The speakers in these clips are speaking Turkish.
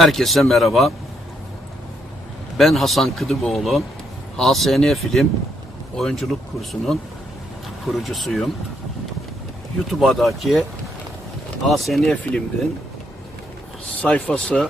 Herkese merhaba. Ben Hasan Kıdıkoğlu. HSN Film oyunculuk kursunun kurucusuyum. YouTube'daki HSN Film'in sayfasını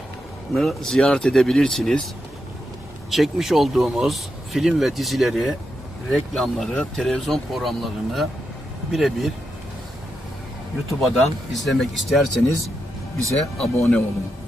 ziyaret edebilirsiniz. Çekmiş olduğumuz film ve dizileri, reklamları, televizyon programlarını birebir YouTube'dan izlemek isterseniz bize abone olun.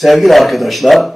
Sevgili arkadaşlar,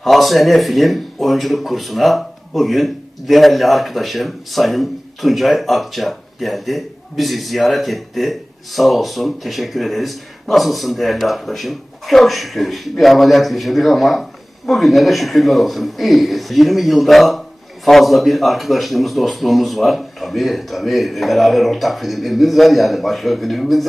HSN Film oyunculuk kursuna bugün değerli arkadaşım Sayın Tuncay Akça geldi. Bizi ziyaret etti. Sağ olsun, teşekkür ederiz. Nasılsın değerli arkadaşım? Çok şükür işte bir ameliyat geçirdik ama bugüne de şükürler olsun. İyiyiz. 20 yılda fazla bir arkadaşlığımız, dostluğumuz var. Tabii tabii ve beraber ortak filmlerimiz var yani başrol filmimiz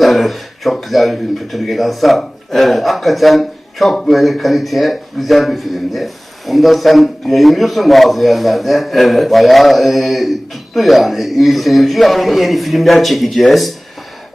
var. Evet. Çok güzel bir film Pütürgel Hasan. Evet. Hakikaten çok böyle kalite güzel bir filmdi. Onu da sen yayınlıyorsun bazı yerlerde. Evet. Bayağı e, tuttu yani. İyi seyirci yaptı. Yeni yeni filmler çekeceğiz.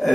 Ee,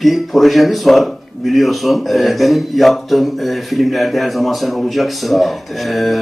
bir projemiz var biliyorsun. Ee, Evet. benim yaptığım e, filmlerde her zaman sen olacaksın. Sağ ol, Ee,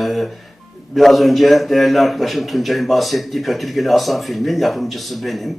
biraz önce değerli arkadaşım Tuncay'ın bahsettiği Pötürgeli Hasan filmin yapımcısı benim.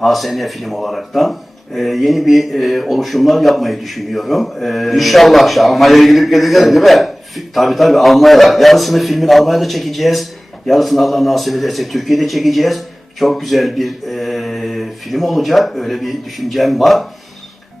HSN film olaraktan. Ee, yeni bir e, oluşumlar yapmayı düşünüyorum. Ee, İnşallah şu Almanya'ya gidip geleceğiz değil mi? Tabii tabii Almanya'da. Yarısını filmin Almanya'da çekeceğiz. Yarısını Allah nasip ederse Türkiye'de çekeceğiz. Çok güzel bir e, film olacak. Öyle bir düşüncem var.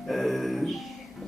E,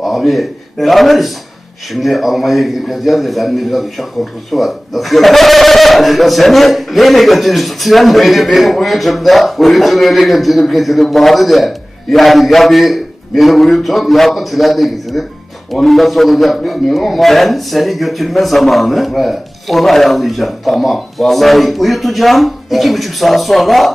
Abi beraberiz. şimdi Almanya'ya gidip geleceğiz de bende biraz uçak korkusu var. Nasıl yapacağız? Seni neyle götürürsün? Trenle mi? Beni, beni uyutun da, uyutun öyle götürüp getirin bari de. Yani ya bir beni uyutun ya da trenle getirin. Onun nasıl olacak bilmiyorum ama. Ben seni götürme zamanı He, onu ayarlayacağım. tamam. Vallahi Seni uyutacağım. iki Evet. buçuk saat sonra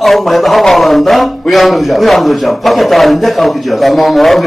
Almanya'da havaalanından uyandıracağım. uyandıracağım. Paket halinde kalkacağız. Tamam abi.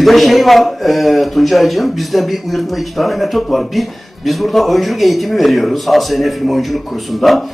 Bir de şey var e, Tuncay'cığım, bizde bir uyutma iki tane metot var. Bir, biz burada oyunculuk eğitimi veriyoruz HSN Film Oyunculuk Kursu'nda.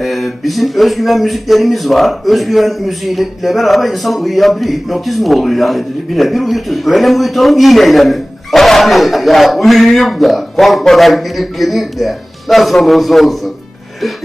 E, bizim özgüven müziklerimiz var. Özgüven müziğiyle beraber insan uyuyabiliyor. Hipnotizm oluyor yani birebir uyutur. Öyle mi uyutalım, iğneyle mi? Abi ya uyuyayım da korkmadan gidip geleyim de nasıl olursa olsun.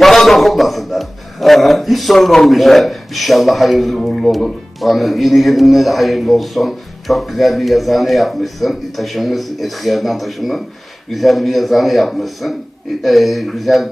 Bana dokunmasınlar. Ha, Hiç sorun olmayacak. Evet, inşallah hayırlı uğurlu olur. Bana yeni gelinle de hayırlı olsun. Çok güzel bir yazıhane yapmışsın. Taşınmışsın, eski yerden taşındın. Güzel bir yazıhane yapmışsın. Ee, güzel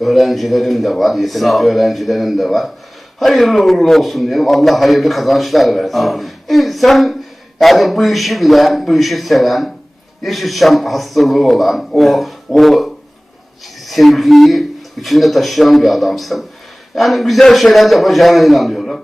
öğrencilerin de var, yetenekli öğrencilerin de var. Hayırlı uğurlu olsun diyelim. Allah hayırlı kazançlar versin. Amin. Ee, sen yani bu işi bilen, bu işi seven, Yeşilçam hastalığı olan, o o sevgiyi içinde taşıyan bir adamsın. Yani güzel şeyler yapacağına inanıyorum.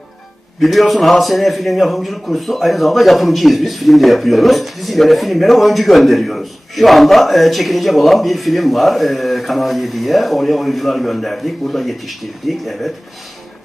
Biliyorsun HSN Film Yapımcılık Kursu aynı zamanda yapımcıyız biz. Film de yapıyoruz. Dizilere, filmlere oyuncu gönderiyoruz. Şu anda e, çekilecek olan bir film var e, Kanal 7'ye. Oraya oyuncular gönderdik. Burada yetiştirdik. Evet.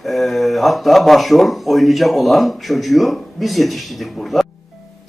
E, hatta başrol oynayacak olan çocuğu biz yetiştirdik burada.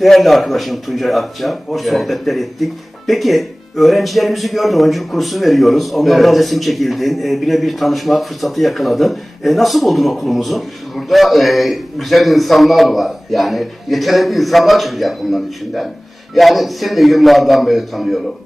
Değerli arkadaşım Tuncay Akça. Hoş Evet. sohbetler ettik. Peki öğrencilerimizi gördün. Oyunculuk kursu veriyoruz. Onlarla Evet. resim çekildin. E, birebir tanışma fırsatı yakaladın. E, nasıl buldun okulumuzu? Burada e, güzel insanlar var. Yani yetenekli insanlar çıkacak bunların içinden. Yani seni de yıllardan beri tanıyorum.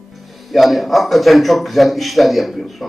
Yani hakikaten çok güzel işler yapıyorsun.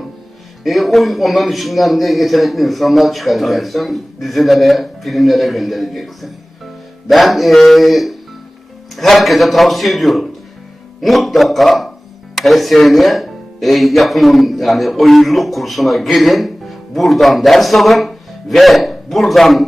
E, o, onların içinden de yetenekli insanlar çıkaracaksın. Dizilere, filmlere göndereceksin. Ben e, herkese tavsiye ediyorum. Mutlaka HSN e, yapımın yani oyunculuk kursuna gelin. Buradan ders alın ve buradan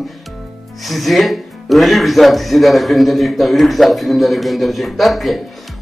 sizi öyle güzel dizilere gönderecekler, öyle güzel filmlere gönderecekler ki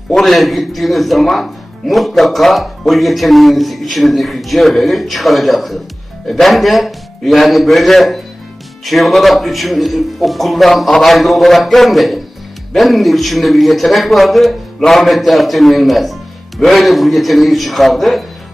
oraya gittiğiniz zaman mutlaka o yeteneğinizi, içinizdeki cevheri çıkaracaksınız. E, ben de yani böyle şey olarak için okuldan adaylı olarak gelmedim. Benim de içimde bir yetenek vardı. Rahmetli Ertem Yılmaz böyle bu yeteneği çıkardı.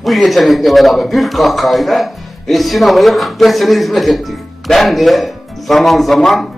Bu yetenekle beraber bir kahkahayla e, sinemaya 45 sene hizmet ettik. Ben de zaman zaman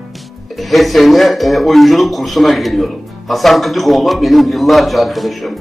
HSN e, oyunculuk kursuna geliyorum. Hasan Kıtıkoğlu benim yıllarca arkadaşım.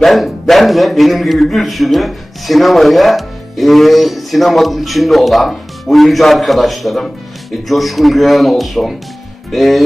Ben ben ve benim gibi bir sürü sinemaya e, sinema içinde olan oyuncu arkadaşlarım, e, Coşkun Göğen olsun, e,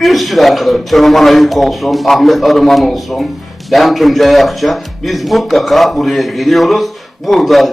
bir sürü arkadaş, Teoman Ayık olsun, Ahmet Arıman olsun, ben Tuncay Akça. Biz mutlaka buraya geliyoruz. Burada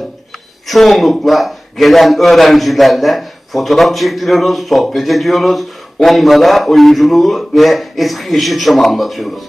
çoğunlukla gelen öğrencilerle fotoğraf çektiriyoruz, sohbet ediyoruz. Onlara oyunculuğu ve eski Yeşilçam'ı anlatıyoruz.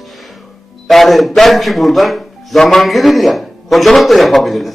Yani belki burada zaman gelir ya, hocalık da yapabiliriz.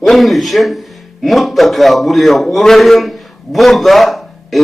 Onun için mutlaka buraya uğrayın. Burada e,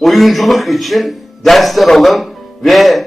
oyunculuk için dersler alın ve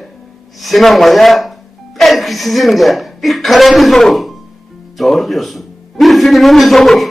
sinemaya belki sizin de bir kareniz olur. Doğru diyorsun. Bir filminiz olur.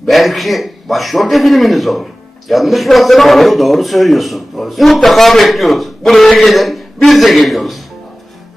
Belki başrolde filminiz olur. Yanlış mı hatırlamadım? Doğru, doğru söylüyorsun. Doğru söylüyorsun. Mutlaka bekliyoruz. Buraya gelin. Biz de geliyoruz.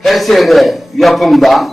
Her sene yapımdan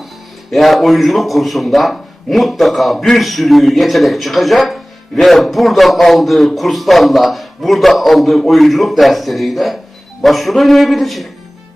veya oyunculuk kursundan mutlaka bir sürü yetenek çıkacak ve burada aldığı kurslarla, burada aldığı oyunculuk dersleriyle başrol oynayabilecek.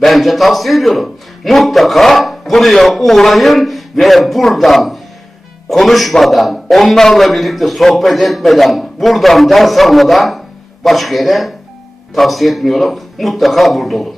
Bence tavsiye ediyorum. Mutlaka buraya uğrayın ve buradan konuşmadan, onlarla birlikte sohbet etmeden, buradan ders almadan başka yere tavsiye etmiyorum. Mutlaka burada olun.